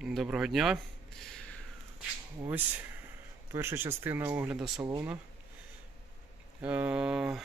Доброго дня. Ось перша частина огляду салону. Е,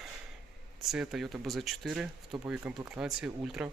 Це Toyota BZ4 в топовій комплектації Ultra.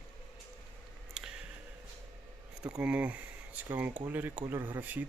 В такому цікавому кольорі, колір графіт.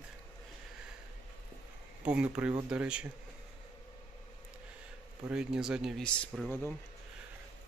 Повний привод, до речі. Передня задня вісь з приводом.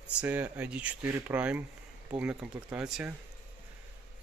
Це ID4 Prime, повна комплектація.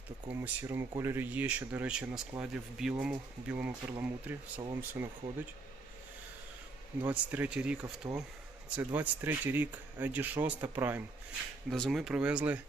В такому сірому кольорі є ще, до речі, на складі в білому, білому перламутрі. В салон все не входить. 23 рік авто. Це 23 рік ID6 Prime. До зими привезли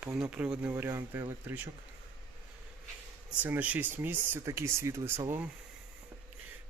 повноприводний варіант електричок. Це на 6 місць такий світлий салон.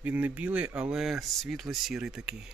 Він не білий, але світло-сірий такий.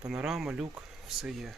Панорама, люк, все є.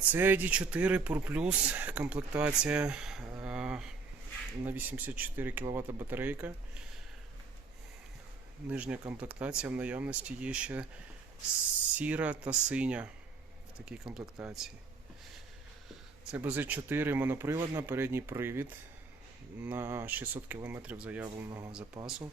Це ID4 Pur Plus, комплектація е, на 84 кВт батарейка. Нижня комплектація в наявності є ще сіра та синя в такій комплектації. Це BZ4 моноприводна, передній привід на 600 км заявленого запасу.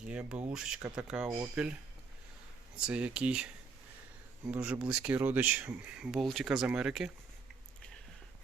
Є БУшечка така Opel. Це який дуже близький родич Болтика з Америки.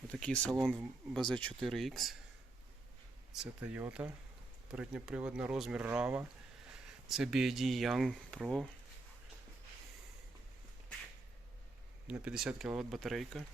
Отакий салон BZ4X. Це Toyota. Передньоприводна розмір RAVA. Це BID Young Pro. На 50 кВт батарейка.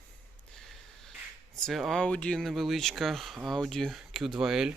Це Audi невеличка, Audi Q2L.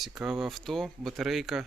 Цікаве авто, батарейка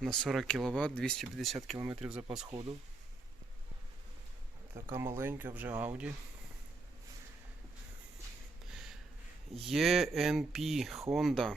на 40 кВт, 250 км запас ходу. Така маленька вже Audi. ENP Honda.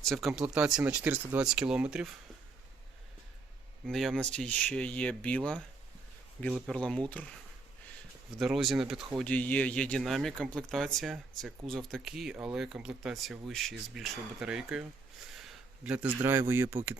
Це в комплектації на 420 км. В наявності ще є біла, білий перламутр. В дорозі на підході є, є динамік комплектація. Це кузов такий, але комплектація вища з більшою батарейкою. Для тест-драйву є поки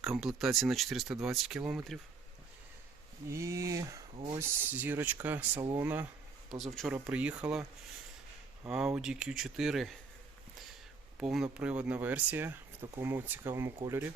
комплектація на 420 км. І ось зірочка салона. Позавчора приїхала Audi Q4. Повноприводна версія в такому цікавому кольорі.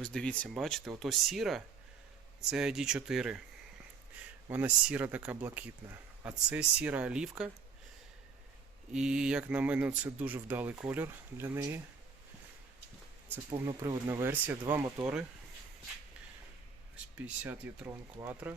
Ось дивіться, бачите, ото сіра це ID4. Вона сіра така блакитна. А це сіра олівка. І як на мене, це дуже вдалий колір для неї. Це повноприводна версія, два мотори. Ось 50 e-tron Quattro.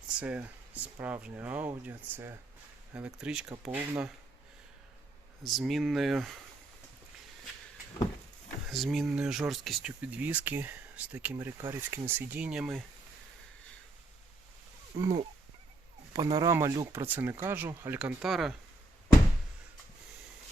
Це справжня Audi, це електричка повна змінною змінною жорсткістю підвіски з такими рікарівськими сидіннями. Ну, панорама, люк про це не кажу. Алькантара.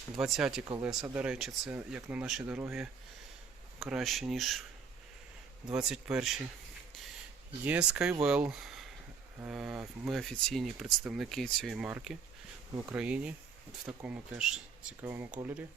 20 колеса, до речі, це як на наші дороги краще, ніж 21-й. Є Skywell. Е, Ми офіційні представники цієї марки в Україні. От в такому теж цікавому кольорі.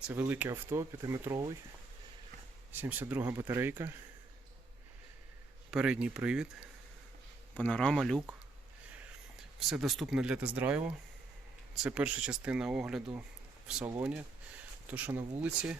Це велике авто, 5-метровий. 72 батарейка. Передній привід, панорама, люк. Все доступно для тест-драйву. Це перша частина огляду в салоні. То, що на вулиці,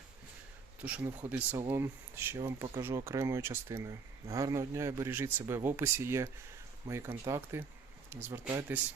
то, що не входить в салон, ще вам покажу окремою частиною. Гарного дня і бережіть себе. В описі є мої контакти. Звертайтесь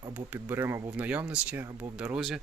або підберемо, або в наявності, або в дорозі,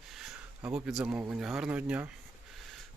або під замовлення. Гарного дня.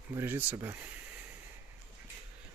Бережіть себе.